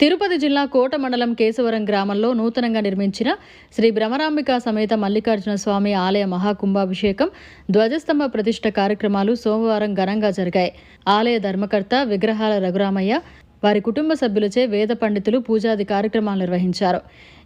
తిరుపతి జిల్లా కోట మండలం కేశవరం గ్రామంలో నూతనంగా నిర్మించిన శ్రీ భ్రమరాంబిక సమేత మల్లికార్జున స్వామి ఆలయ మహాకుంభాభిషేకం ధ్వజస్తంభ ప్రతిష్ట కార్యక్రమాలు సోమవారం ఘనంగా జరిగాయి. ఆలయ ధర్మకర్త విగ్రహాల రఘురామయ్య వారి కుటుంబ సభ్యులచే వేద పండితులు పూజాది కార్యక్రమాలు నిర్వహించారు.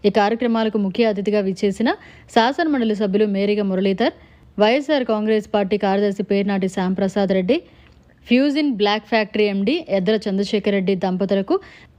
ఈ కార్యక్రమాలకు ముఖ్య అతిథిగా విచ్చేసిన శాసనమండలి సభ్యులు మేరిగ మురళీధర్ వైఎస్ఆర్ కాంగ్రెస్ పార్టీ కార్యదర్శి Pernati Shyamprasad Reddy fusion block factory MD Yeddala Chandrasekhar Reddy దంపతులకు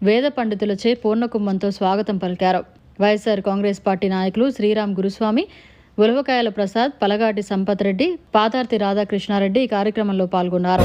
వేద పండితులచే పూర్ణకుంభంతో స్వాగతం పలికారు. వైఎస్ఆర్ కాంగ్రెస్ పార్టీ నాయకులు శ్రీరామ్ గురుస్వామి ఉలవకాయల ప్రసాద్ పలగాటి సంపత్ రెడ్డి పాతార్తి రాధాకృష్ణారెడ్డి ఈ కార్యక్రమంలో పాల్గొన్నారు.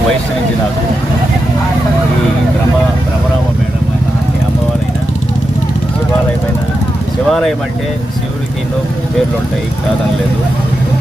శివాలయం అంటే శివుడికి ఎన్నో పేర్లు ఉంటాయి కాదనలేదు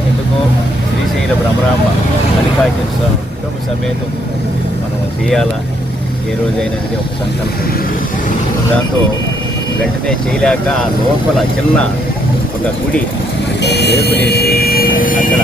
ఎందుకు శ్రీశైల భ్రమరామ మల్లికార్జున స్వామి కుటుంబ సమేతం మనం చేయాలా? ఏ రోజైనది ఒక సంకల్పం. దాంతో వెంటనే చేయలేక ఆ లోపల చిన్న ఒక గుడి వేరుకునేసి అక్కడ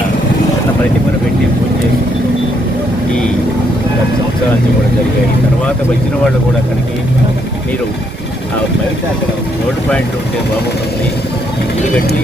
చిన్న ప్రతిమను పెట్టి పూజ చేసి ఈ పది సంవత్సరానికి కూడా జరిగాయి. తర్వాత వచ్చిన వాళ్ళు కూడా అక్కడికి మీరు ఆ బయట అక్కడ రోడ్డు పాయింట్ ఉంటే బాగుంటుంది. ఇల్లు కట్టి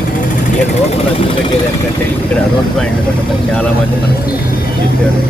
ఏ లోపల ఇల్లు కట్టేదానికంటే ఇక్కడ రోడ్ పాయింట్ కట్టమని చాలామంది మనకు చెప్పారు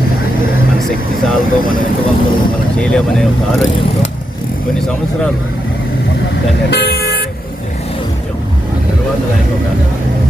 మన శక్తి సాలతో మనం ఎంతమంది మనం చేయలేమనే ఒక ఆలోచనతో కొన్ని సంవత్సరాలు దాన్ని ఉంచాం. తర్వాత దానికి ఒక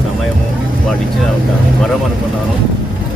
సమయము వాళ్ళు ఇచ్చిన ఒక వరం అనుకున్నాను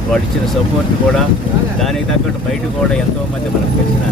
వాళ్ళు ఇచ్చిన సపోర్ట్ కూడా దానికి తగ్గట్టు బయట కూడా ఎంతోమంది మనకు తెలిసిన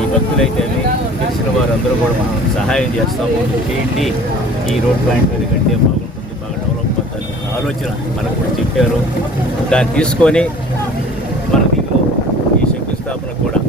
ఈ భక్తులైతేనే తెలిసిన వారందరూ కూడా మనం సహాయం చేస్తాము చేయండి. ఈ రోడ్ పాయింట్ మీద కడితే బాగుంటుంది. బాగా డెవలప్ అవుతుంది ఆలోచన మనకు కూడా చెప్పారు. దాన్ని తీసుకొని మన దీనిలో ఈ శంకుస్థాపన కూడా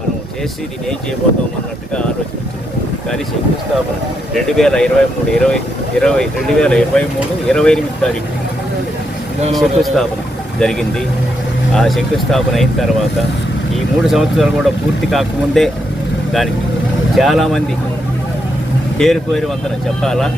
మనం చేసి దీన్ని ఏం చేయబోతాం అన్నట్టుగా ఆలోచన వచ్చింది. కానీ శంకుస్థాపన రెండు వేల ఇరవై మూడు ఇరవై ఇరవై రెండు వేల ఇరవై మూడు ఇరవై ఎనిమిది తారీఖు శంకుస్థాపన జరిగింది. ఆ శంకుస్థాపన అయిన తర్వాత ఈ మూడు సంవత్సరాలు కూడా పూర్తి కాకముందే దానికి చాలామంది పేరుపోయిన వంతన చెప్పాలా?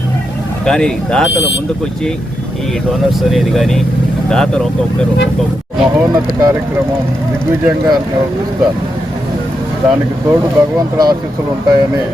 కానీ దాతలు ముందుకొచ్చి ఈ డోనర్స్ అనేది కానీ దాతలు ఒక్కొక్కరు ఒక్కొక్క మహోన్నత కార్యక్రమం దిగ్విజయంగా నిర్వహిస్తారు. దానికి తోడు భగవంతుడి ఆశీస్సులు ఉంటాయని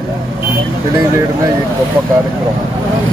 తెలియజేయడమే ఈ గొప్ప కార్యక్రమం.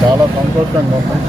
చాలా సంతోషంగా ఉంది.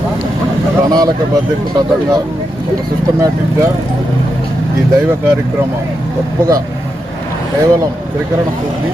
ప్రణాళిక బద్ధంగా ఒక సిస్టమేటిక్గా ఈ దైవ కార్యక్రమం గొప్పగా కేవలం త్రికరణ శుద్ధి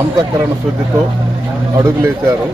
అంతఃకరణ శుద్ధితో అడుగులేశారు.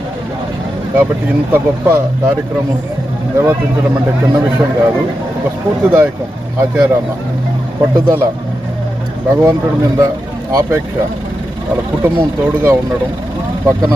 కాబట్టి ఇంత గొప్ప కార్యక్రమం నిర్వర్తించడం అంటే చిన్న విషయం కాదు ఒక స్ఫూర్తిదాయకం ఆచారాన్న పట్టుదల భగవంతుడి మీద ఆపేక్ష వాళ్ళ కుటుంబం తోడుగా ఉండడం పక్కన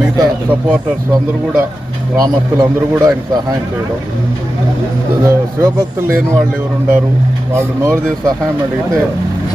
మిగతా సపోర్టర్స్ అందరూ కూడా గ్రామస్తులందరూ కూడా ఆయన సహాయం చేయడం. శివభక్తులు లేని వాళ్ళు ఎవరుండారు? వాళ్ళు నోరు తీసి సహాయం అడిగితే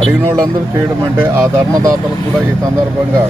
అడిగిన వాళ్ళందరూ చేయడం అంటే ఆ ధర్మదాతలకు కూడా ఈ సందర్భంగా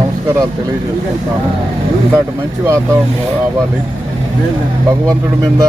నమస్కారాలు తెలియజేసుకుంటాను ఇలాంటి మంచి వాతావరణం రావాలి. భగవంతుడి మీద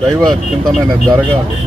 దైవ చింతన అనేది జరగాలి.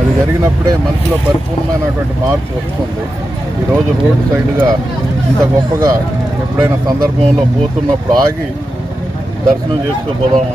అది జరిగినప్పుడే మనసులో పరిపూర్ణమైనటువంటి మార్పు వస్తుంది. ఈరోజు రోడ్డు సైడ్గా ఇంత గొప్పగా ఎప్పుడైనా సందర్భంలో పోతున్నప్పుడు ఆగి దర్శనం చేసుకోపోదాము.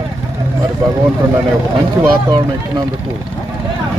మరి భగవంతుడు అనే ఒక మంచి వాతావరణం ఇచ్చినందుకు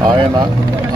ఆయన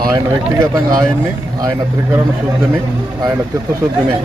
ఆయన వ్యక్తిగతంగా ఆయన్ని ఆయన త్రికరణ శుద్ధిని ఆయన చిత్తశుద్ధిని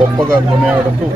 గొప్పగా కొనియాడుతూ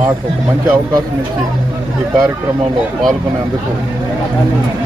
మాకు ఒక మంచి అవకాశం ఇచ్చి ఈ కార్యక్రమంలో పాల్గొనేందుకు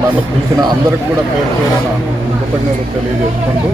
నన్ను పిలిచిన అందరికి కూడా పేరు పేరున కృతజ్ఞతలు తెలియజేసుకుంటూ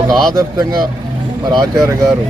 ఒక ఆదర్శంగా మరి ఆచార్య గారు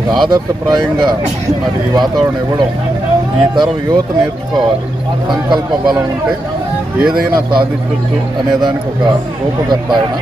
ఒక ఆదర్శప్రాయంగా మరి ఈ వాతావరణం ఇవ్వడం ఈ తరం యువత నేర్చుకోవాలి. సంకల్ప బలం ఉంటే ఏదైనా సాధించవచ్చు అనే దానికి ఒక రూపకర్త ఆయన.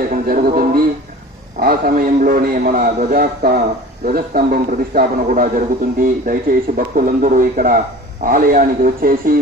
కుంభాభిషేకం జరుగుతుంది. ఆ సమయంలోనే మన ధ్వజాస్త ధ్వజస్తంభం ప్రతిష్టాపన కూడా జరుగుతుంది. దయచేసి భక్తులందరూ ఇక్కడ ఆలయానికి వచ్చేసి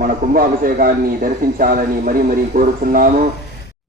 మన కుంభాభిషేకాన్ని దర్శించాలని మరీ మరీ కోరుచున్నాము.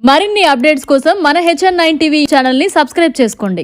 మరిన్ని అప్డేట్స్ కోసం మన హెచ్ఎన్ నైన్ టీవీ ఛానల్ని సబ్స్క్రైబ్ చేసుకోండి.